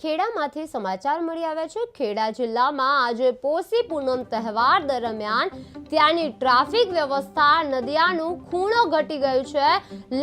ખેડામાંથી સમાચાર મળી આવ્યા છે. ખેડા જિલ્લામાં આજે પોષી પૂનમ તહેવાર દરમિયાન ત્યાંની ટ્રાફિક વ્યવસ્થા નદિયાનું ખૂણો ઘટી ગયું છે.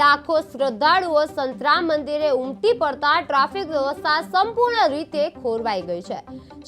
લાખો શ્રદ્ધાળુઓ સંતરામ મંદિરે ઉમટી પડતા ટ્રાફિક વ્યવસ્થા સંપૂર્ણ રીતે ખોરવાઈ ગઈ છે.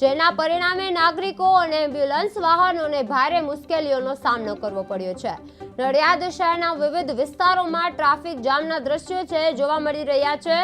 જેના પરિણામે નાગરિકો અને એમ્બ્યુલન્સ વાહનોને ભારે મુશ્કેલીઓનો સામનો કરવો પડ્યો છે. નડિયાદ શહેરના વિવિધ વિસ્તારોમાં ટ્રાફિક જામના દ્રશ્યો છે, જોવા મળી રહ્યા છે.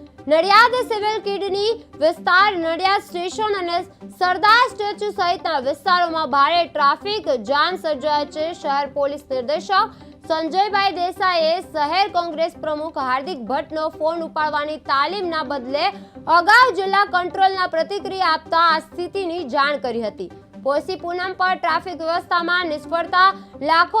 નડિયાદ સિવિલ કિડની વિસ્તાર, નડિયાદ સ્ટેશન અને સરદાર સ્ટેચ્યુ સહિતના વિસ્તારોમાં ભારે ટ્રાફિક જામ સર્જાયો છે. શહેર પોલીસ નિર્દેશક સંજયભાઈ દેસાઈએ શહેર કોંગ્રેસ પ્રમુખ હાર્દિક ભટ્ટનો ફોન ઉપાડવાની તાલીમના બદલે અગાઉ જિલ્લા કંટ્રોલના પ્રતિક્રિયા આપતા આ સ્થિતિની જાણ કરી હતી. પોષી પૂનમ પર ટ્રાફિક વ્યવસ્થામાં નિષ્ફળતા લાખો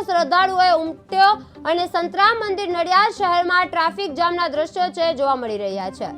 શ્રદ્ધાળુઓએ ઉમટ્યો અને સંતરામ મંદિર નડિયાદ શહેરમાં ટ્રાફિક જામના દ્રશ્યો છે જોવા મળી રહ્યા છે.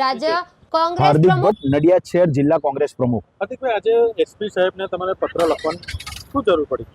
રાજ્ય કોંગ્રેસ હાર્દિક ભટ્ટ નડિયાદ શહેર જિલ્લા કોંગ્રેસ પ્રમુખ. હાર્દિકભાઈ આજે એસપી સાહેબને તમારે પત્ર લખવાની શું જરૂર પડી?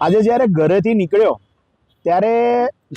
આજે જ્યારે ઘરેથી નીકળ્યો ત્યારે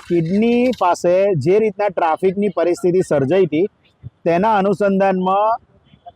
કિડની પાસે જે રીતના ટ્રાફિકની પરિસ્થિતિ સર્જાઈ હતી તેના અનુસંધાનમાં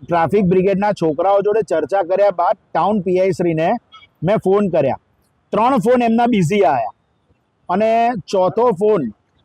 ટ્રાફિક બ્રિગેડના છોકરાઓ જોડે ચર્ચા કર્યા બાદ ટાઉન પીઆઈશ્રીને મેં ફોન કર્યા. ત્રણ ફોન એમના બિઝી આવ્યા અને ચોથો ફોન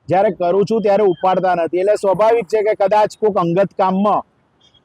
જ્યારે કરું છું ત્યારે ઉપાડતા નથી. એટલે સ્વાભાવિક છે કે કદાચ કોઈક અંગત કામમાં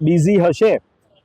બિઝી હશે.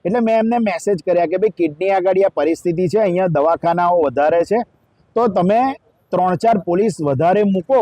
એટલે મેં એમને મેસેજ કર્યા કે ભાઈ કિડની આગળ આ પરિસ્થિતિ છે, અહીંયા દવાખાનાઓ વધારે છે. તો તમે ત્રણ ચાર પોલીસ વધારે મૂકો,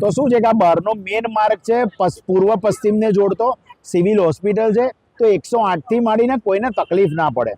તો શું છે કે આ બહારનો મેન માર્ગ છે પૂર્વ પશ્ચિમને જોડતો સિવિલ હોસ્પિટલ છે તો એકસો આઠથી માંડીને કોઈને તકલીફ ના પડે.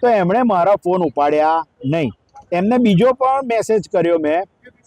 તો એમણે મારા ફોન ઉપાડ્યા નહીં. એમને બીજો પણ મેસેજ કર્યો મેં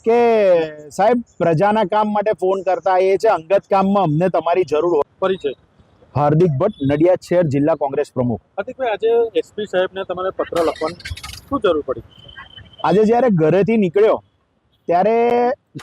કે સાહેબ પ્રજાના કામ માટે ફોન કરતા એ છે અંગત કામમાં અમને તમારી જરૂર હોય. પરિચય. હાર્દિક ભટ્ટ નડિયાદ શહેર જિલ્લા કોંગ્રેસ પ્રમુખ. હાર્દિકભાઈ આજે એસપી સાહેબને તમારે પત્ર લખવાની શું જરૂર પડી? આજે જ્યારે ઘરેથી નીકળ્યો ત્યારે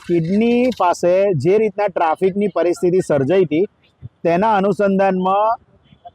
કિડની પાસે જે રીતના ટ્રાફિકની પરિસ્થિતિ સર્જાઈ હતી તેના અનુસંધાનમાં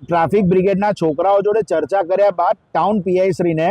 ટ્રાફિક બ્રિગેડના છોકરાઓ જોડે ચર્ચા કર્યા બાદ ટાઉન પીઆઈશ્રીને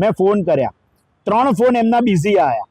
મેં ફોન કર્યા. ત્રણ ફોન એમના બિઝી આવ્યા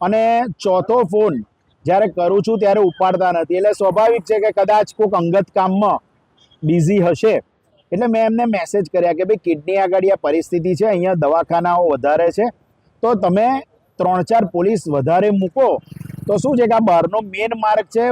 અને ચોથો ફોન જ્યારે કરું છું ત્યારે ઉપાડતા નથી. એટલે સ્વાભાવિક છે કે કદાચ કોઈક અંગત કામમાં બિઝી હશે. એટલે મેં એમને મેસેજ કર્યા કે ભાઈ કિડની આગળ આ પરિસ્થિતિ છે, અહીંયા દવાખાનાઓ વધારે છે. તો તમે ત્રણ ચાર પોલીસ વધારે મૂકો, તો શું છે કે આ બહારનો મેન માર્ગ છે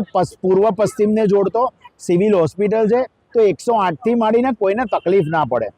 પૂર્વ પશ્ચિમને જોડતો સિવિલ હોસ્પિટલ છે તો એકસો આઠથી માંડીને કોઈને તકલીફ ના પડે.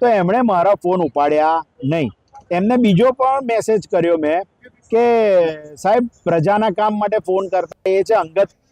તો એમણે મારા ફોન ઉપાડ્યા નહીં. એમને બીજો પણ મેસેજ કર્યો મેં કે સાહેબ, પ્રજાના કામ માટે ફોન કરતા એ છે અંગત